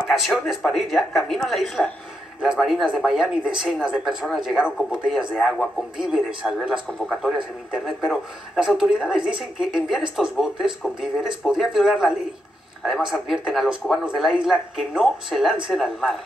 vacaciones para ir ya camino a la isla. Las marinas de Miami, decenas de personas llegaron con botellas de agua, con víveres al ver las convocatorias en Internet, pero las autoridades dicen que enviar estos botes con víveres podría violar la ley. Además advierten a los cubanos de la isla que no se lancen al mar.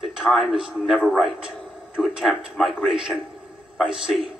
The time is never right to attempt migration by sea.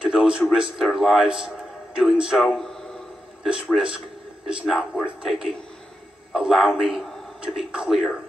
To those who risk their lives doing so, this risk is not worth taking. Allow me to be clear.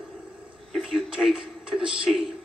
If you take to the sea,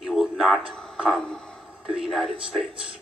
you will not come to the United States.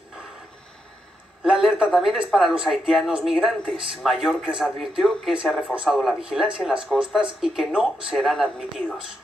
La alerta también es para los haitianos migrantes. Mallorca se advirtió que se ha reforzado la vigilancia en las costas y que no serán admitidos.